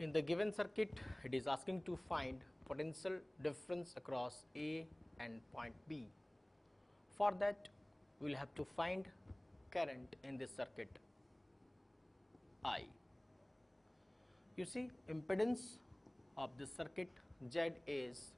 In the given circuit, it is asking to find potential difference across A and point B. For that, we will have to find current in this circuit I. You see impedance of this circuit Z is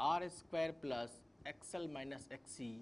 R square plus XL minus XC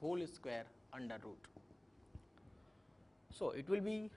whole square under root. So, it will be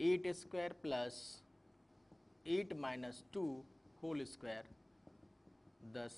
8 square plus 8 minus 2 whole square thus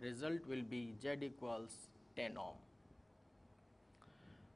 result will be Z equals 10 ohm.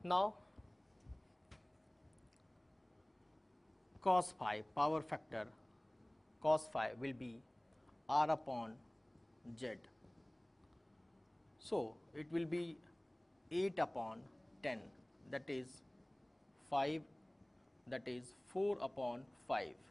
Now, cos phi power factor cos phi will be R upon Z. So, it will be 8 upon 10 that is 5 that is 4 upon 5.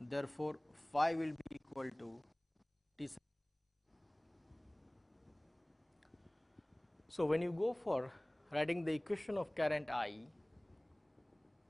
Therefore, phi will be equal to T. So, when you go for writing the equation of current I,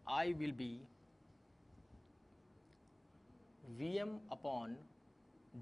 I will be Vm upon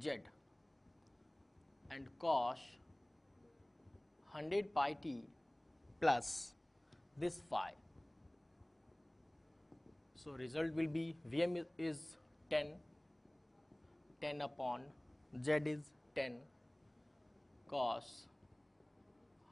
Z and cos 100 pi t plus this phi. So, result will be Vm is 10, 10 upon Z is 10 cos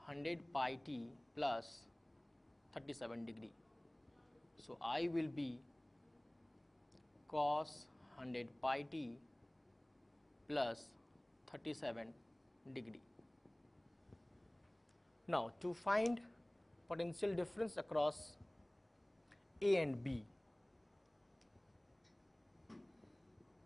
100 pi t plus 37 degree. So, I will be cos 100 pi t plus 37 degree. Now, to find potential difference across A and B,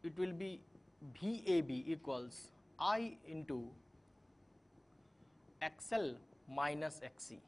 it will be VAB equals I into XL minus XC.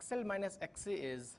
XL minus XC is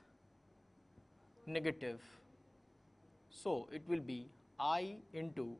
negative. So, it will be I into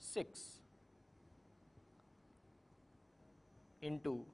6 into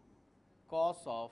cos of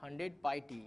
100 pi t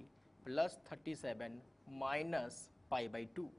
plus 37 minus pi by 2.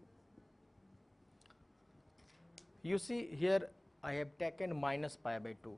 You see here I have taken minus pi by 2.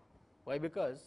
Why? Because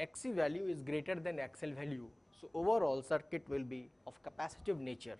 Xc value is greater than XL value. So, overall circuit will be of capacitive nature.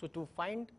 So, to find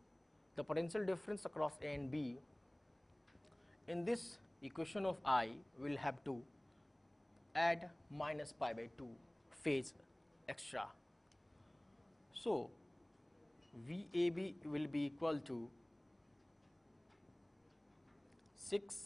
the potential difference across A and B, in this equation of I will have to add minus pi by 2 phase extra. So, VAB will be equal to 6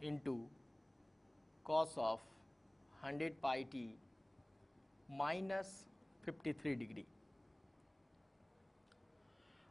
into cos of 100 pi t minus 53 degree.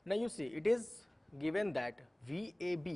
Now, you see it is given that VAB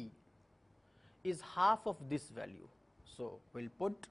is half of this value. So, we will put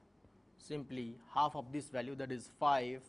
simply half of this value that is 5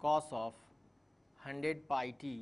cos of 100 pi t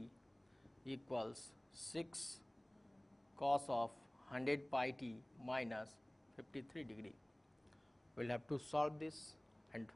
equals 6 cos of 100 pi t minus 53 degree we will have to solve this and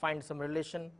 find some relation.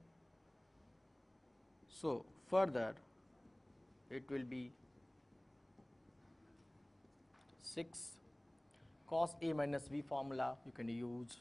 So, further it will be 6 cos A minus B formula you can use.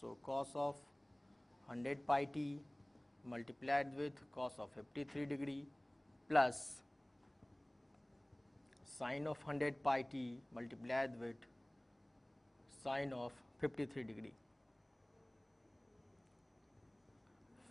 So, cos of 100 pi t multiplied with cos of 53 degree plus sine of 100 pi t multiplied with sine of 53 degree.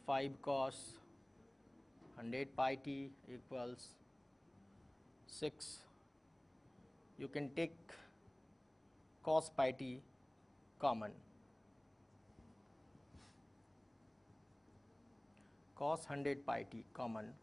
5 cos 100 pi t equals 6. You can take cos pi t common. Cos 100 pi t common.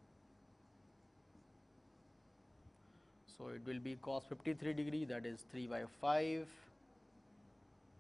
So, it will be cos 53 degree that is 3 by 5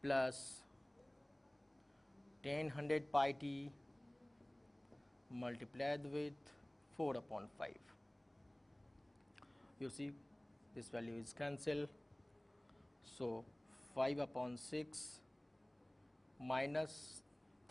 plus tan 100 pi t multiplied with 4 upon 5. You see this value is cancelled. So, 5 upon 6 minus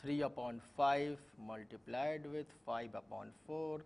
3 upon 5 multiplied with 5 upon 4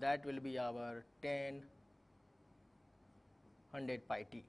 that will be our tan 100 pi t.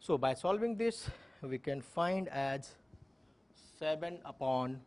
So, by solving this we can find as 7 upon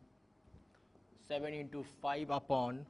7 into 5 upon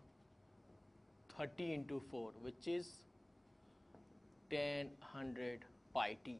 30 into 4 which is tan 100 pi t.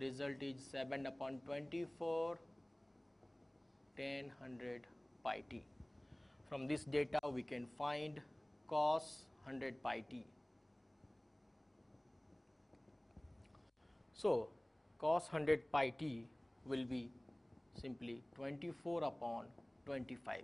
Result is 7 upon 24 tan 100 pi t. From this data we can find cos 100 pi t. So, cos 100 pi t will be simply 24 upon 25.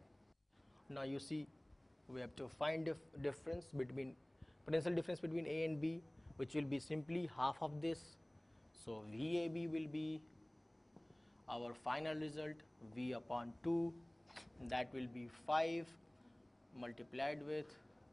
Now, you see we have to find dif difference between potential difference between A and B which will be simply half of this. So, VAB will be our final result V upon 2 that will be 5 multiplied with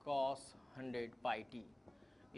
cos 100 pi t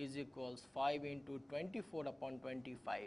is equals 5 into 24 upon 25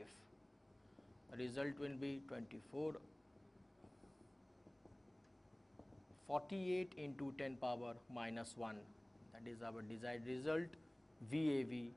result will be 24 48 into 10 power minus 1 that is our desired result VAB.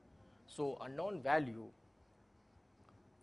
So, unknown value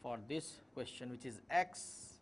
for this question which is x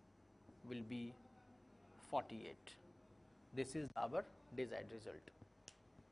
will be 48. This is our desired result.